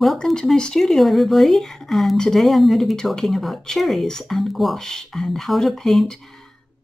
Welcome to my studio everybody. And today I'm going to be talking about cherries and gouache and how to paint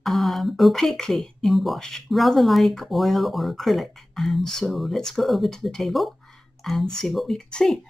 um, opaquely in gouache rather like oil or acrylic. And so let's go over to the table and see what we can see.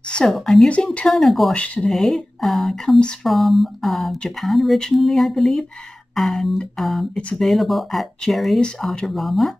So I'm using Turner gouache today, uh, comes from uh, Japan originally I believe. And um, it's available at Jerry's Artorama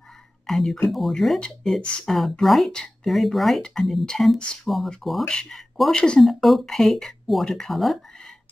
and you can order it. It's a bright, very bright and intense form of gouache. Gouache is an opaque watercolor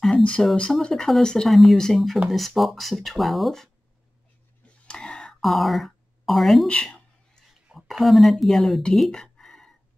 and so some of the colors that I'm using from this box of 12 are orange, or permanent yellow deep.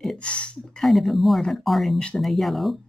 It's kind of a, more of an orange than a yellow.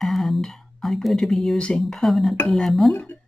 And I'm going to be using permanent lemon.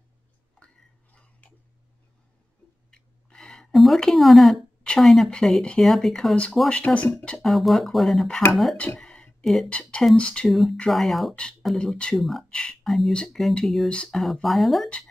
I'm working on a china plate here because gouache doesn't uh, work well in a palette. It tends to dry out a little too much. I'm using, going to use uh, violet,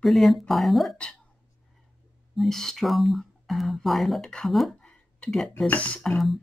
brilliant violet, nice strong uh, violet color to get this um,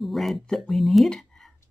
red that we need.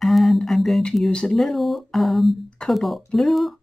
And I'm going to use a little um, cobalt blue,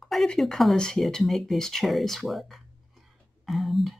quite a few colors here to make these cherries work. And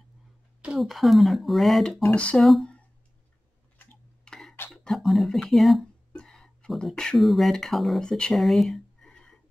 little permanent red also. Put that one over here for the true red color of the cherry.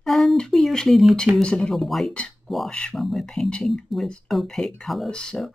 And we usually need to use a little white gouache when we're painting with opaque colors. So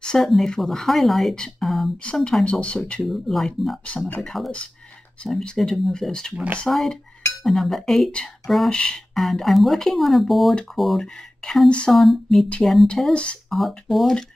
certainly for the highlight, um, sometimes also to lighten up some of the colors. So I'm just going to move those to one side. A number eight brush, and I'm working on a board called Canson Mi-Teintes art board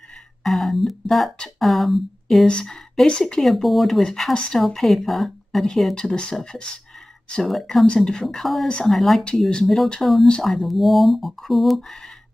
and that um, is basically a board with pastel paper adhered to the surface. So it comes in different colors and I like to use middle tones, either warm or cool,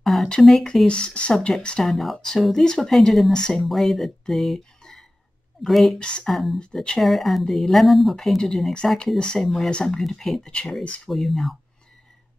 uh, to make these subjects stand out. So these were painted in the same way that the grapes and the cherry and the lemon were painted in exactly the same way as I'm going to paint the cherries for you now.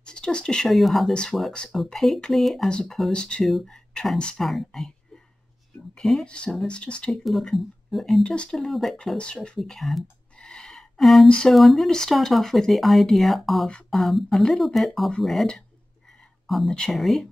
This is just to show you how this works opaquely as opposed to transparently. Okay, so let's just take a look and go in just a little bit closer if we can. And so I'm going to start off with the idea of um, a little bit of red on the cherry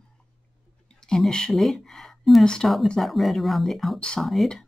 initially. I'm going to start with that red around the outside.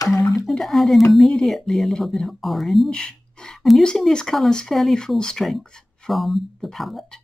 And I'm going to add in immediately a little bit of orange. I'm using these colors fairly full strength from the palette.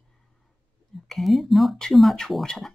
Okay, not too much water.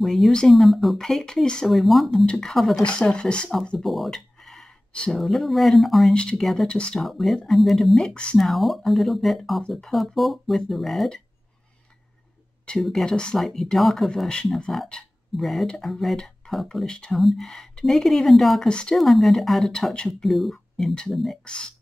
We're using them opaquely, so we want them to cover the surface of the board. So a little red and orange together to start with. I'm going to mix now a little bit of the purple with the red to get a slightly darker version of that red, a red purplish tone. To make it even darker still, I'm going to add a touch of blue into the mix.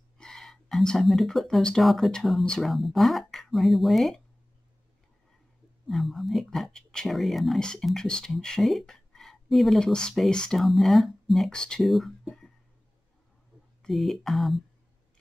And so I'm going to put those darker tones around the back right away. And we'll make that cherry a nice interesting shape. Leave a little space down there next to the um,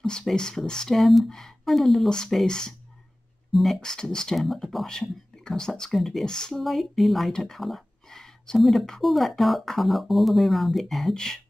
space for the stem and a little space next to the stem at the bottom because that's going to be a slightly lighter color. So I'm going to pull that dark color all the way around the edge.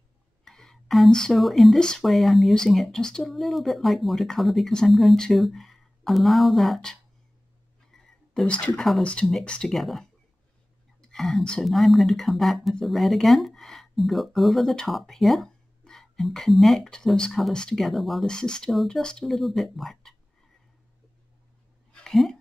And so in this way I'm using it just a little bit like watercolor because I'm going to allow that those two colors to mix together. And so now I'm going to come back with the red again and go over the top here and connect those colors together while this is still just a little bit wet. Okay?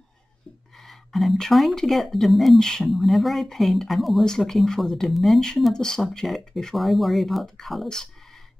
And I'm trying to get the dimension. Whenever I paint, I'm always looking for the dimension of the subject before I worry about the colors.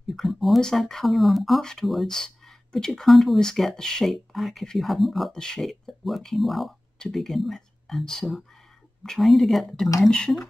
You can always add color on afterwards, but you can't always get the shape back if you haven't got the shape working well to begin with. And so I'm trying to get the dimension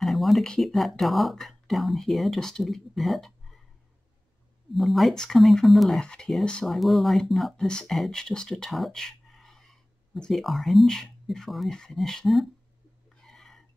and I want to keep that dark down here just a little bit. The light's coming from the left here, so I will lighten up this edge just a touch with the orange before I finish that.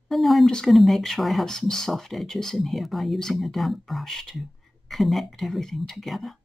And now I'm just going to make sure I have some soft edges in here by using a damp brush to connect everything together.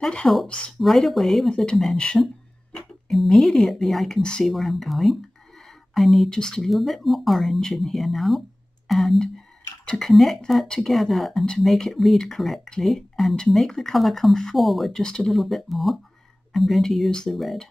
That helps right away with the dimension immediately I can see where I'm going. I need just a little bit more orange in here now. And to connect that together and to make it read correctly and to make the color come forward just a little bit more, I'm going to use the red,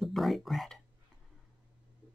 the bright red.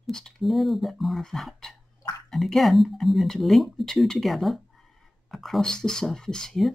Just a little bit more of that. And again, I'm going to link the two together across the surface here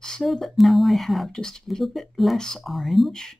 so that now I have just a little bit less orange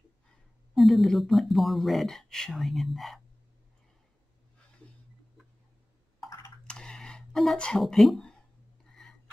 and a little bit more red showing in there. And that's helping.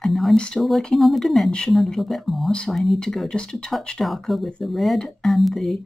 And now I'm still working on the dimension a little bit more, so I need to go just a touch darker with the red and the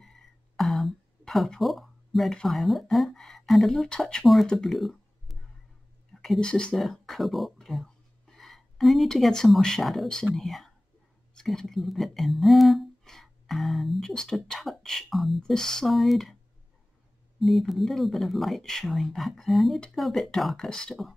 um, purple, red-violet there, and a little touch more of the blue. Okay, this is the cobalt blue. And I need to get some more shadows in here. Let's get a little bit in there, and just a touch on this side. Leave a little bit of light showing back there. I need to go a bit darker still.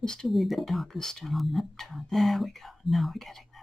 Just a wee bit darker still on that tone. There we go. Now we're getting there.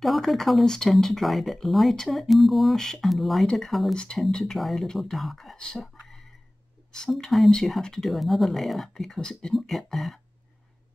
Darker colours tend to dry a bit lighter in gouache and lighter colours tend to dry a little darker. So sometimes you have to do another layer because it didn't get there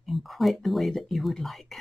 in quite the way that you would like.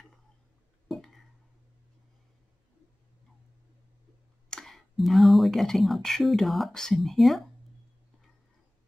Now we're getting our true darks in here.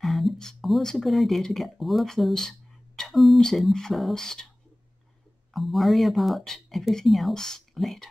And it's always a good idea to get all of those tones in first and worry about everything else later.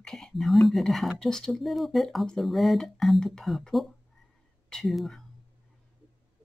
Okay, now I'm going to have just a little bit of the red and the purple to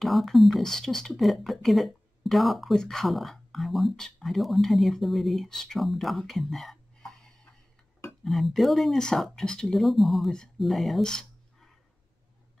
darken this just a bit, but give it dark with color. I want, I don't want any of the really strong dark in there. And I'm building this up just a little more with layers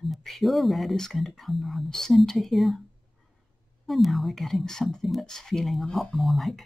and the pure red is going to come around the center here. And now we're getting something that's feeling a lot more like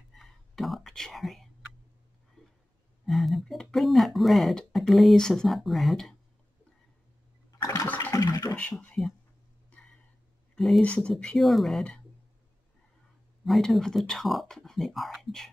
dark cherry. And I'm going to bring that red, a glaze of that red. I'll just clean my brush off here. Glaze of the pure red right over the top of the orange.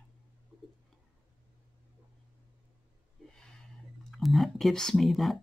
And that gives me that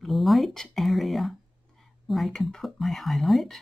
light area where I can put my highlight.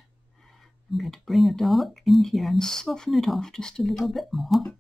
I'm going to bring a dark in here and soften it off just a little bit more.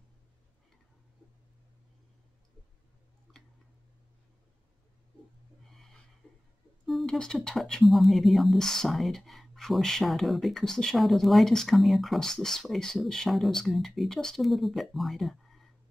And just a touch more maybe on this side for shadow because the shadow, the light is coming across this way, so the shadow is going to be just a little bit wider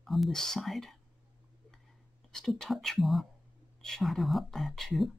on this side. Just a touch more shadow up there too.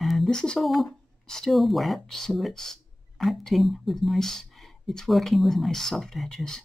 And this is all still wet, so it's acting with nice, it's working with nice soft edges,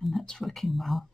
and that's working well.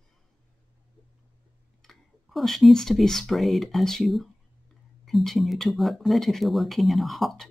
Gouache needs to be sprayed as you continue to work with it. If you're working in a hot,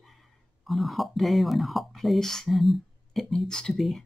on a hot day or in a hot place, then it needs to be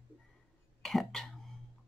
kept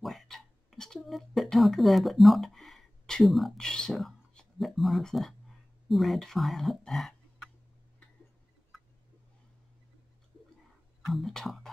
wet. Just a little bit darker there, but not too much, so a bit more of the red violet there. on the top.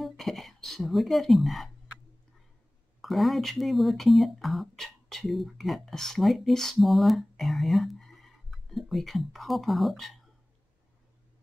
Okay, so we're getting there. Gradually working it out to get a slightly smaller area that we can pop out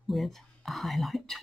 with a highlight.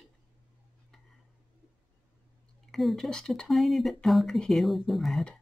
Go just a tiny bit darker here with the red,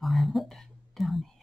violet down here.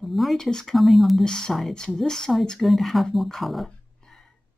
The light is coming on this side, so this side's going to have more color,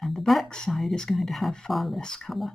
and the back side is going to have far less color.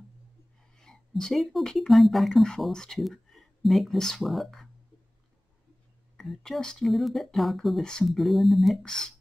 And so you can keep going back and forth to make this work. Go just a little bit darker with some blue in the mix.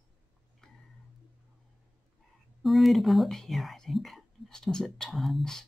Right about here, I think, just as it turns.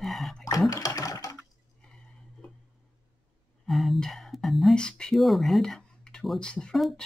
There we go. And a nice pure red towards the front.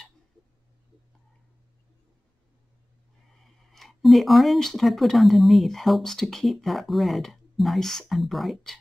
And the orange that I put underneath helps to keep that red nice and bright.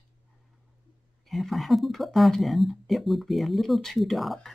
Okay, if I hadn't put that in, it would be a little too dark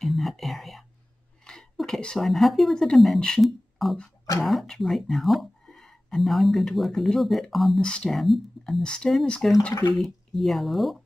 in that area. Okay, so I'm happy with the dimension of that right now. And now I'm going to work a little bit on the stem. And the stem is going to be yellow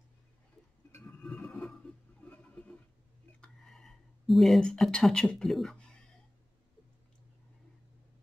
with a touch of blue.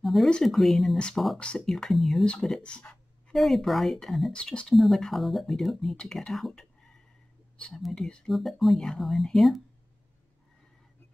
Now there is a green in this box that you can use, but it's very bright and it's just another colour that we don't need to get out. So I'm going to use a little bit more yellow in here.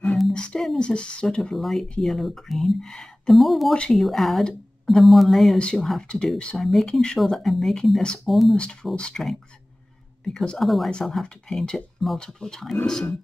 And the stem is a sort of light yellow green. The more water you add, the more layers you'll have to do. So I'm making sure that I'm making this almost full strength because otherwise I'll have to paint it multiple times and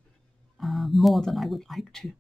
uh, more than I would like to.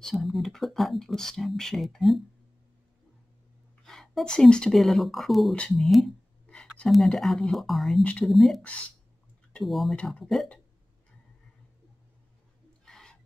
So I'm going to put that little stem shape in. That seems to be a little cool to me. So I'm going to add a little orange to the mix to warm it up a bit.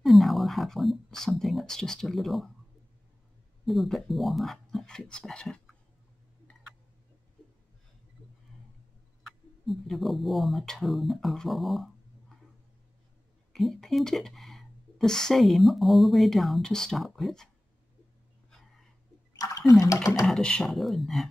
And now I'll have one something that's just a little, little bit warmer. That fits better. A bit of a warmer tone overall. Okay, paint it the same all the way down to start with. And then we can add a shadow in there.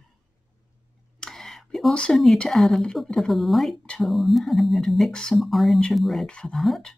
We also need to add a little bit of a light tone, and I'm going to mix some orange and red for that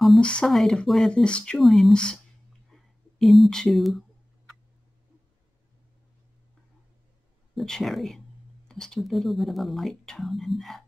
on the side of where this joins into the cherry. Just a little bit of a light tone in there.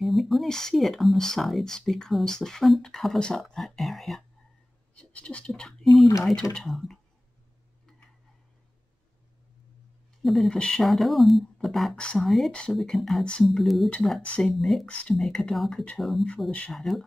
And we only see it on the sides because the front covers up that area. So it's just a tiny lighter tone. A bit of a shadow on the back side so we can add some blue to that same mix to make a darker tone for the shadow.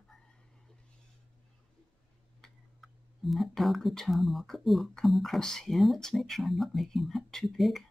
And that darker tone will, will come across here. Let's make sure I'm not making that too big.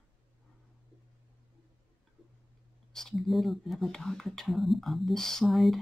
Just a little bit of a darker tone on this side.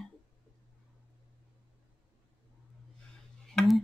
Okay.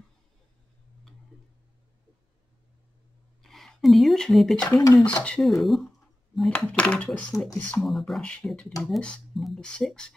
And usually between those two, I might have to go to a slightly smaller brush here to do this, number six.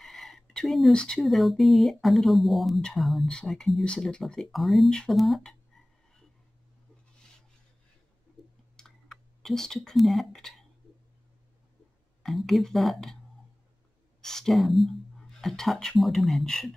Between those two there'll be a little warm tone, so I can use a little of the orange for that. Just to connect and give that stem a touch more dimension.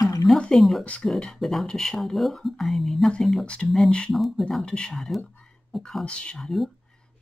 Now, nothing looks good without a shadow. I mean, nothing looks dimensional without a shadow, a cast shadow.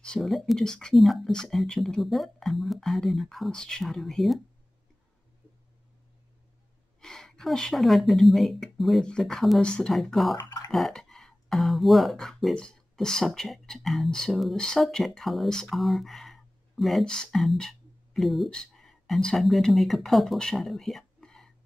So let me just clean up this edge a little bit and we'll add in a cast shadow here. Cast shadow I'm going to make with the colors that I've got that uh, work with the subject. And so the subject colors are reds and blues. And so I'm going to make a purple shadow here.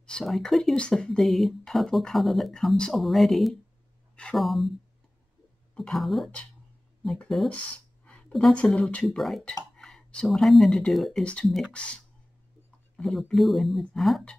So I could use the, the purple color that comes already from the palette, like this, but that's a little too bright. So what I'm going to do is to mix a little blue in with that.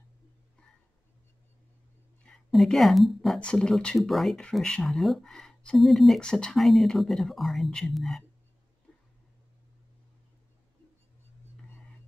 And again, that's a little too bright for a shadow, so I'm going to mix a tiny little bit of orange in there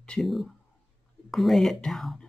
to gray it down.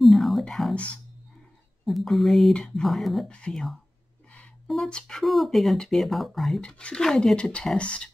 Now it has a grayed violet feel. And that's probably going to be about right. It's a good idea to test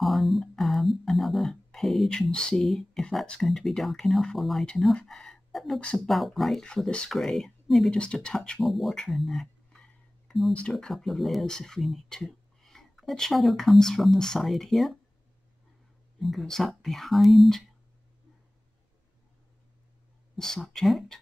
on um, another page and see if that's going to be dark enough or light enough. That looks about right for this grey. Maybe just a touch more water in there. You can always do a couple of layers if we need to. That shadow comes from the side here and goes up behind the subject.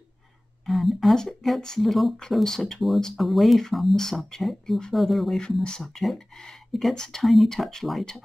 And as it gets a little closer towards away from the subject, a little further away from the subject, it gets a tiny touch lighter.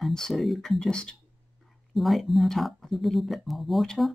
And so you can just lighten that up with a little bit more water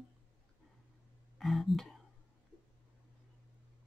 and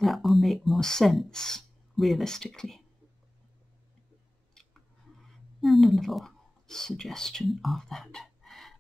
that will make more sense realistically. And a little suggestion of that.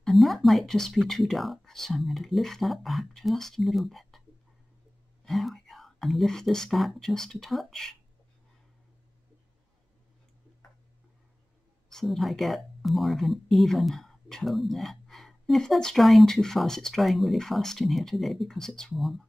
And that might just be too dark, so I'm going to lift that back just a little bit. There we go. And lift this back just a touch. So that I get more of an even tone there. And if that's drying too fast, it's drying really fast in here today because it's warm.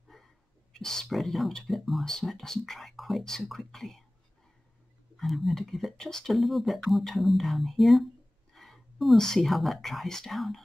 Just spread it out a bit more so it doesn't dry quite so quickly. And I'm going to give it just a little bit more tone down here And we'll see how that dries down.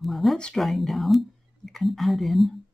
while that's drying down, you can add in,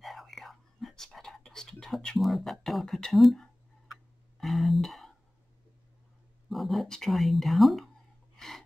there we go, that's better, just a touch more of that darker tone. And while that's drying down,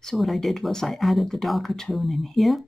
so what I did was I added the darker tone in here,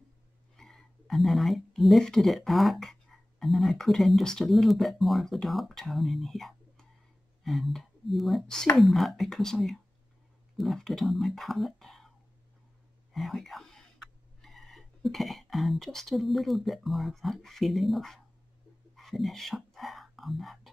and then I lifted it back, and then I put in just a little bit more of the dark tone in here. And you weren't seeing that because I left it on my palette. There we go. Okay, and just a little bit more of that feeling of finish up there on that.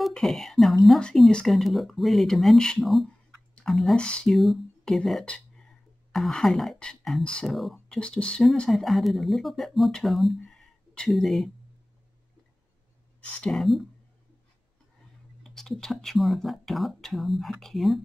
Okay, now nothing is going to look really dimensional unless you give it a highlight. And so just as soon as I've added a little bit more tone to the stem, just a touch more of that dark tone back here,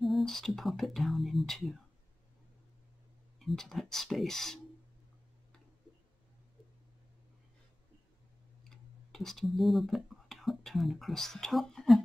just to pop it down into, into that space. Just a little bit more dark tone across the top there.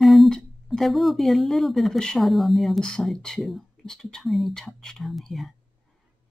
And there will be a little bit of a shadow on the other side too, just a tiny touch down here.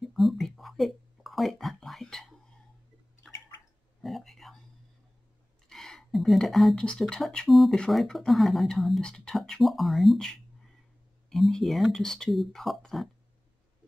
It won't be quite, quite that light. There we go. I'm going to add just a touch more before I put the highlight on, just a touch more orange in here just to pop that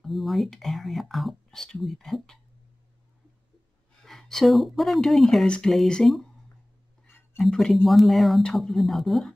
light area out just a wee bit. So what I'm doing here is glazing. I'm putting one layer on top of another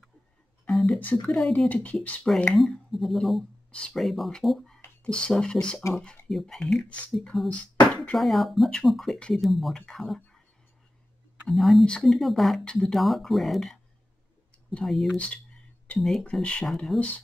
and it's a good idea to keep spraying with a little spray bottle the surface of your paints because it'll dry out much more quickly than watercolor. And now I'm just going to go back to the dark red that I used to make those shadows.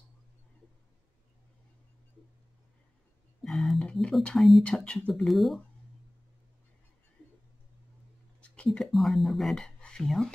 And a little tiny touch of the blue. Keep it more in the red feel.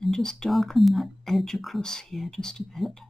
And just darken that edge across here just a bit.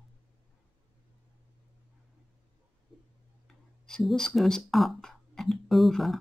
So this goes up and over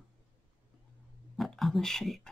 that other shape.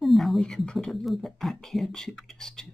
And now we can put a little bit back here too, just to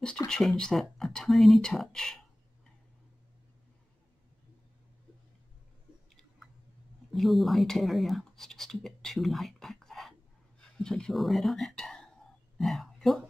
just to change that a tiny touch. Little light area. It's just a bit too light back there. Put a little red on it. There we go.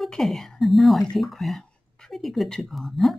Okay, and now I think we're pretty good to go on that.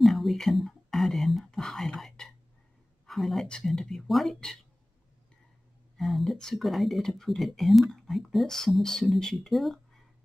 Now we can add in the highlight. Highlight's going to be white and it's a good idea to put it in like this and as soon as you do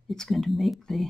it's going to make the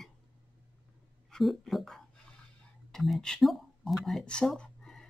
fruit look dimensional all by itself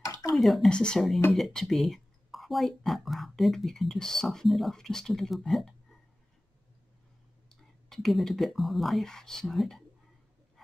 and we don't necessarily need it to be quite that rounded. We can just soften it off just a little bit to give it a bit more life. So it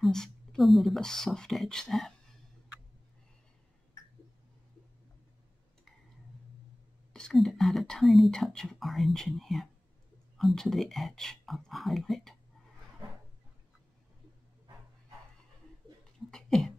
has a little bit of a soft edge there. Just going to add a tiny touch of orange in here onto the edge of the highlight. Okay,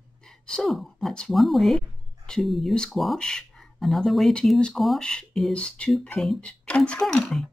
so that's one way to use gouache. Another way to use gouache is to paint transparently.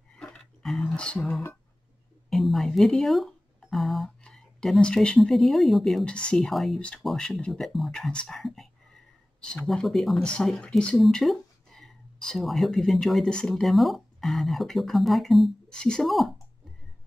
And so in my video, uh, demonstration video, you'll be able to see how I used gouache a little bit more transparently. So that'll be on the site pretty soon too. So I hope you've enjoyed this little demo and I hope you'll come back and see some more.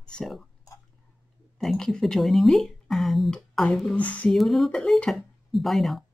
So thank you for joining me and I will see you a little bit later. Bye now.